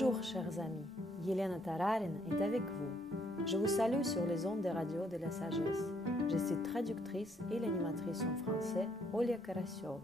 Bonjour chers amis, Yelena Tararin est avec vous. Je vous salue sur les ondes de radio de la sagesse. Je suis traductrice et l'animatrice en français Olia Karasiova.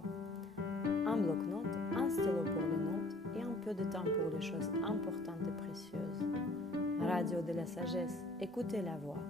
Un bloc-notes, un stylo pour les notes et un peu de temps pour les choses importantes et précieuses. Radio de la sagesse, écoutez la voix.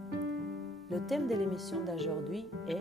Le thème de l'émission d'aujourd'hui est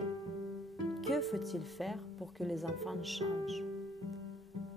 Que faut-il faire pour que les enfants changent?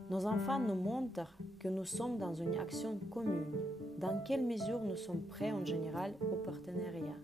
Nos enfants nous montrent que nous sommes dans une action commune. Dans quelle mesure nous sommes prêts en général au partenariat?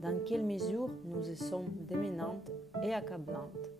Dans quelle mesure nous y sommes dominantes et accablantes?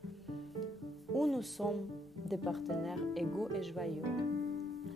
Où nous sommes des partenaires égaux et joyeux?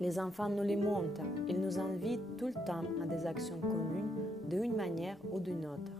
Les enfants nous les montrent. Ils nous invitent tout le temps à des actions communes d'une manière ou d'une autre.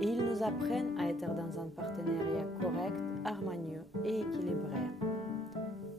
Et ils nous apprennent à être dans un partenariat correct, harmonieux et équilibré.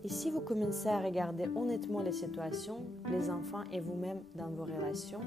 Et si vous commencez à regarder honnêtement les situations, les enfants et vous-même dans vos relations,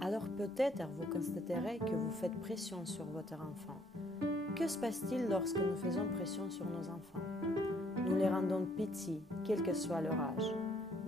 alors peut-être vous constaterez que vous faites pression sur votre enfant. Que se passe-t-il lorsque nous faisons pression sur nos enfants? Nous les rendons petits, quel que soit leur âge.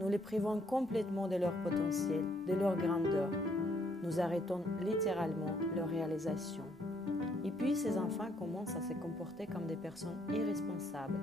Nous les privons complètement de leur potentiel, de leur grandeur. Nous arrêtons littéralement leur réalisation. Et puis ces enfants commencent à se comporter comme des personnes irresponsables,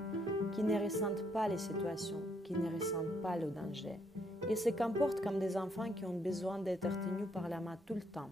qui ne ressentent pas les situations, qui ne ressentent pas le danger. Ils se comportent comme des enfants qui ont besoin d'être tenus par la main tout le temps.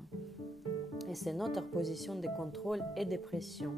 Et c'est notre position de contrôle et de pression.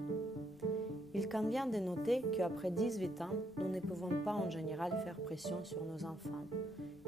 Il convient de noter qu'après 18 ans, nous ne pouvons pas en général faire pression sur nos enfants.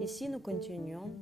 Et si nous continuons,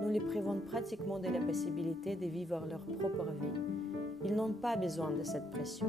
nous les privons pratiquement de la possibilité de vivre leur propre vie ils n'ont pas besoin de cette pression.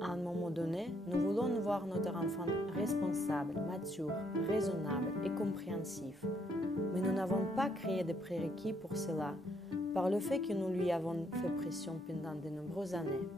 À un moment donné, nous voulons voir notre enfant responsable, mature, raisonnable et compréhensif. Mais nous n'avons pas créé de prérequis pour cela par le fait que nous lui avons fait pression pendant de nombreuses années.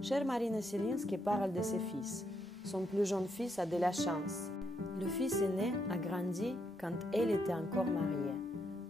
Chère Marina Selinski parle de ses fils. Son plus jeune fils a de la chance. Le fils aîné a grandi quand elle était encore mariée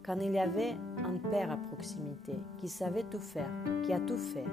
quand il y avait un père à proximité qui savait tout faire, qui a tout fait.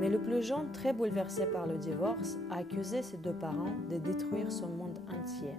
Mais le plus jeune, très bouleversé par le divorce, a accusé ses deux parents de détruire son monde entier.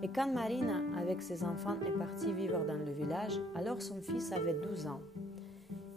Et quand Marina, avec ses enfants, est partie vivre dans le village, alors son fils avait 12 ans.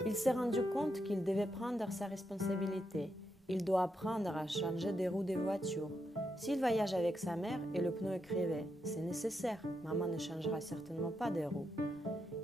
Il s'est rendu compte qu'il devait prendre sa responsabilité. Il doit apprendre à changer des roues des voitures. S'il voyage avec sa mère et le pneu est crevé, c'est nécessaire. Maman ne changera certainement pas des roues.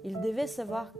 Il devait savoir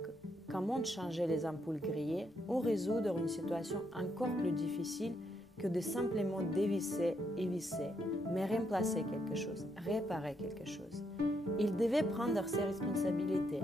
comment changer les ampoules grillées ou résoudre une situation encore plus difficile que de simplement dévisser et visser, mais remplacer quelque chose, réparer quelque chose. Il devait prendre ses responsabilités.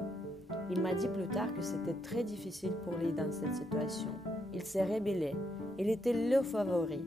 Il m'a dit plus tard que c'était très difficile pour lui dans cette situation. Il s'est rébellé. Il était le favori.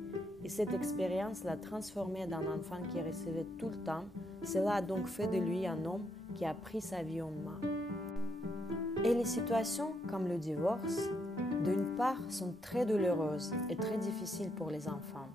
Et cette expérience l'a transformé en un enfant qui recevait tout le temps. Cela a donc fait de lui un homme qui a pris sa vie en main. Et les situations comme le divorce, d'une part, sont très douloureuses et très difficiles pour les enfants.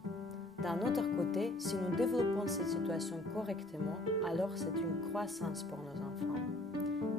D'un autre côté, si nous développons cette situation correctement, alors c'est une croissance pour nos enfants.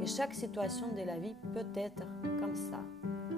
Et chaque situation de la vie peut être comme ça.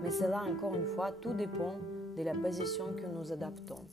Mais cela, encore une fois, tout dépend de la position que nous adaptons.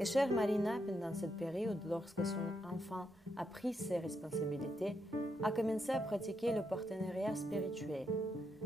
Et chère Marina, pendant cette période, lorsque son enfant a pris ses responsabilités, a commencé à pratiquer le partenariat spirituel.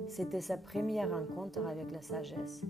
C'était sa première rencontre avec la sagesse.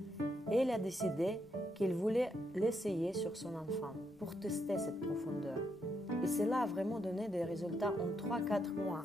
Et elle a décidé qu'elle voulait l'essayer sur son enfant pour tester cette profondeur. Et cela a vraiment donné des résultats en 3-4 mois.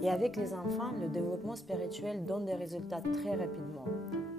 Et avec les enfants, le développement spirituel donne des résultats très rapidement.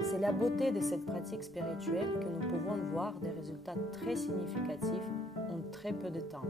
C'est la beauté de cette pratique spirituelle que nous pouvons voir des résultats très significatifs en très peu de temps.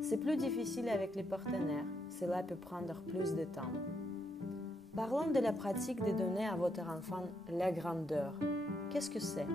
C'est plus difficile avec les partenaires, cela peut prendre plus de temps. Parlons de la pratique de donner à votre enfant la grandeur. Qu'est-ce que c'est?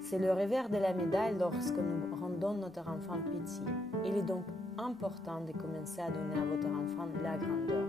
C'est le revers de la médaille lorsque nous rendons notre enfant petit. Il est donc important de commencer à donner à votre enfant la grandeur.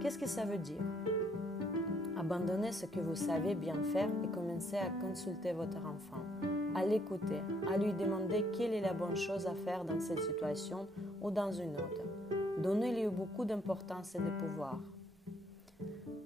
Qu'est-ce que ça veut dire? Abandonnez ce que vous savez bien faire et commencez à consulter votre enfant, à l'écouter, à lui demander quelle est la bonne chose à faire dans cette situation ou dans une autre. Donnez-lui beaucoup d'importance et de pouvoir.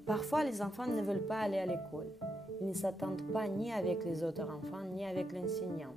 Parfois, les enfants ne veulent pas aller à l'école. Ils ne s'attendent pas ni avec les autres enfants ni avec l'enseignant.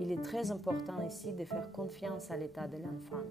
Il est très important ici de faire confiance à l'état de l'enfant.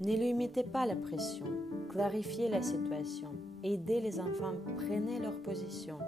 Ne lui mettez pas la pression, clarifiez la situation, aidez les enfants, prenez leur position,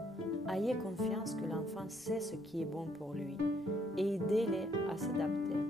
ayez confiance que l'enfant sait ce qui est bon pour lui et aidez-les à s'adapter.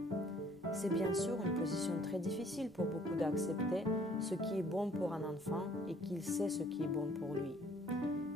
C'est bien sûr une position très difficile pour beaucoup d'accepter ce qui est bon pour un enfant et qu'il sait ce qui est bon pour lui.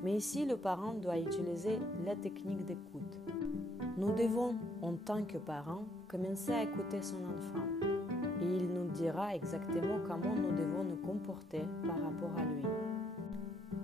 Mais ici, le parent doit utiliser la technique d'écoute. Nous devons, en tant que parents, commencer à écouter son enfant et il nous dira exactement comment nous devons nous comporter par rapport à lui.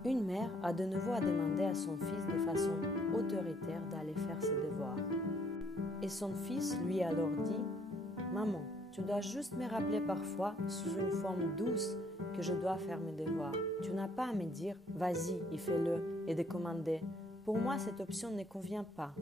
Une mère a de nouveau à demander à son fils de façon autoritaire d'aller faire ses devoirs. Et son fils lui a alors dit Maman, tu dois juste me rappeler parfois, sous une forme douce, que je dois faire mes devoirs. Tu n'as pas à me dire Vas-y fais-le et de commander. Pour moi, cette option ne convient pas.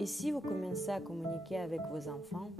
Et si vous commencez à communiquer avec vos enfants,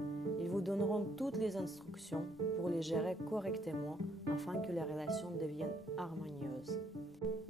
ils vous donneront toutes les instructions pour les gérer correctement afin que les relations deviennent harmonieuses.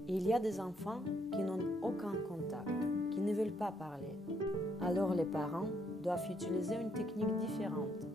il y a des enfants qui n'ont aucun contact, qui ne veulent pas parler. Alors les parents doivent utiliser une technique différente.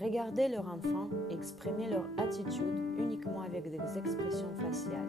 Regarder leur enfant exprimer leur attitude uniquement avec des expressions faciales.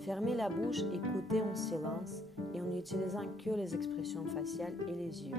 Fermer la bouche, écouter en silence et en utilisant que les expressions faciales et les yeux.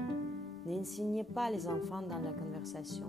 N'enseignez pas les enfants dans la conversation.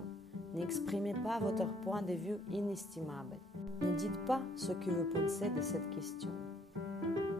N'exprimez pas votre point de vue inestimable. Ne dites pas ce que vous pensez de cette question.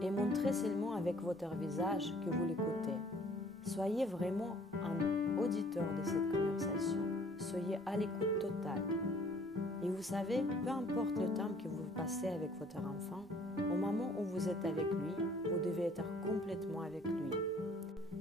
Et montrez seulement avec votre visage que vous l'écoutez. Soyez vraiment un auditeur de cette conversation. Soyez à l'écoute totale. Et vous savez, peu importe le temps que vous passez avec votre enfant, au moment où vous êtes avec lui, vous devez être complètement avec lui.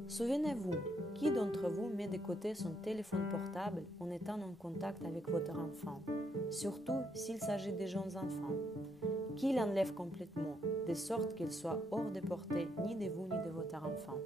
Souvenez-vous, qui d'entre vous met de côté son téléphone portable en étant en contact avec votre enfant, surtout s'il s'agit de jeunes enfants? Qui l'enlève complètement, de sorte qu'il soit hors de portée ni de vous ni de votre enfant?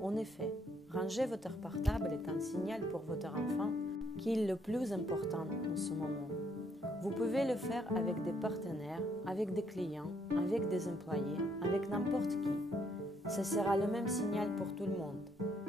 En effet, ranger votre portable est un signal pour votre enfant qui est le plus important en ce moment. Vous pouvez le faire avec des partenaires, avec des clients, avec des employés, avec n'importe qui. Ce sera le même signal pour tout le monde.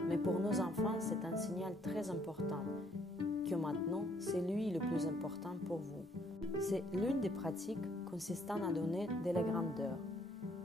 Mais pour nos enfants, c'est un signal très important, que maintenant, c'est lui le plus important pour vous. C'est l'une des pratiques consistant à donner de la grandeur.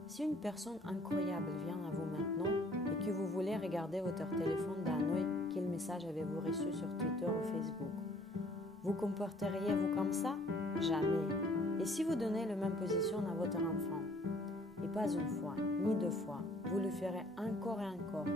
Si une personne incroyable vient à vous maintenant et que vous voulez regarder votre téléphone d'un œil, avez-vous reçu sur Twitter ou Facebook? Vous comporteriez-vous comme ça? Jamais. Et si vous donnez la même position à votre enfant? Et pas une fois, ni deux fois, vous le ferez encore et encore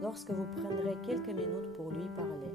lorsque vous prendrez quelques minutes pour lui parler.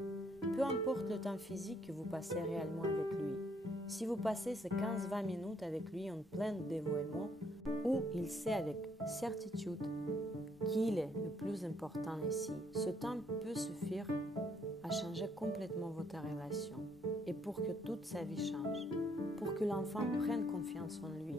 Peu importe le temps physique que vous passez réellement avec lui. Si vous passez ces 15-20 minutes avec lui en plein dévouement, où il sait avec certitude qu'il est le plus important ici, ce temps peut suffire à changer complètement votre relation et pour que toute sa vie change, pour que l'enfant prenne confiance en lui.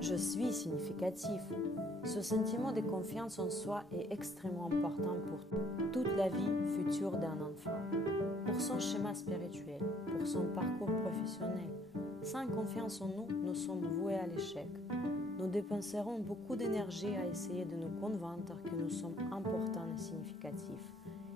Je suis significatif, ce sentiment de confiance en soi est extrêmement important pour toute la vie future d'un enfant, pour son schéma spirituel, pour son parcours professionnel. Sans confiance en nous, nous sommes voués à l'échec. Nous dépenserons beaucoup d'énergie à essayer de nous convaincre que nous sommes importants et significatifs,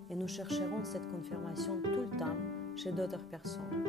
et nous chercherons cette confirmation tout le temps chez d'autres personnes.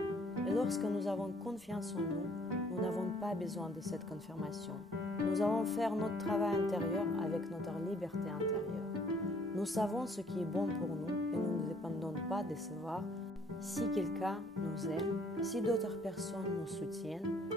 Et lorsque nous avons confiance en nous, nous n'avons pas besoin de cette confirmation. Nous allons faire notre travail intérieur avec notre liberté intérieure. Nous savons ce qui est bon pour nous et nous ne dépendons pas de savoir si quelqu'un nous aime, si d'autres personnes nous soutiennent,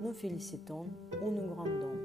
nous félicitons ou nous grandons.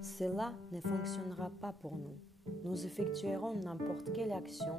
Cela ne fonctionnera pas pour nous. Nous effectuerons n'importe quelle action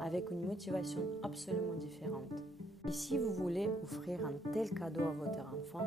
avec une motivation absolument différente. Et si vous voulez offrir un tel cadeau à votre enfant,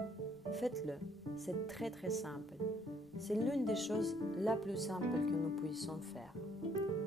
faites-le. C'est très très simple. C'est l'une des choses la plus simple que nous puissions faire.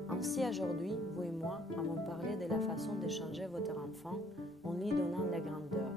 Ainsi aujourd'hui, vous et moi avons parlé de la façon d'échanger votre enfant en lui donnant la grandeur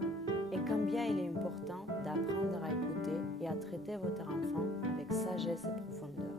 et combien il est important d'apprendre à écouter et à traiter votre enfant avec sagesse et profondeur.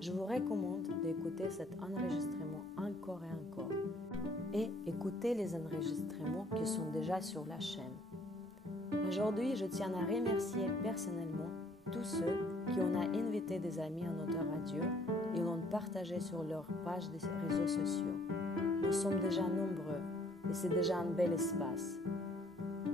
Je vous recommande d'écouter cet enregistrement et encore et écouter les enregistrements qui sont déjà sur la chaîne. Aujourd'hui, je tiens à remercier personnellement tous ceux qui ont invité des amis à notre radio et l'ont partagé sur leur page des réseaux sociaux. Nous sommes déjà nombreux et c'est déjà un bel espace.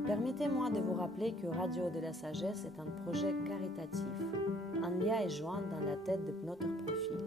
Permettez-moi de vous rappeler que Radio de la Sagesse est un projet caritatif. Un lien est joint dans la tête de notre profil.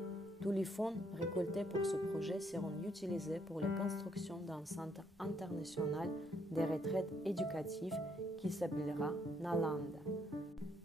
Tous les fonds récoltés pour ce projet seront utilisés pour la construction d'un centre international des retraites éducatives qui s'appellera Nalanda.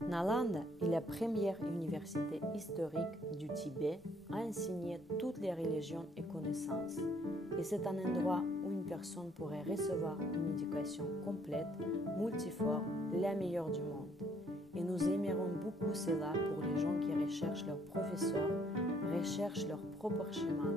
Nalanda est la première université historique du Tibet à enseigner toutes les religions et connaissances. Et c'est un endroit personne pourrait recevoir une éducation complète, multiforme, la meilleure du monde. Et nous aimerons beaucoup cela pour les gens qui recherchent leurs professeurs, recherchent leur propre chemin,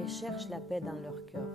recherchent la paix dans leur cœur,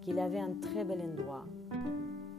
qu'il avait un très bel endroit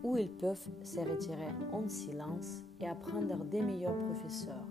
où ils peuvent se retirer en silence et apprendre des meilleurs professeurs.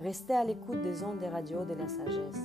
Restez à l'écoute des ondes des radios de la sagesse.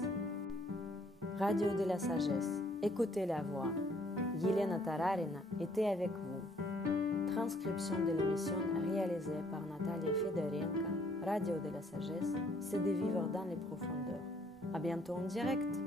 Radio de la sagesse, écoutez la voix. Yelena Tararina était avec vous. Transcription de l'émission réalisée par Natalia Fedorenko, Radio de la Sagesse, c'est de vivre dans les profondeurs. À bientôt en direct!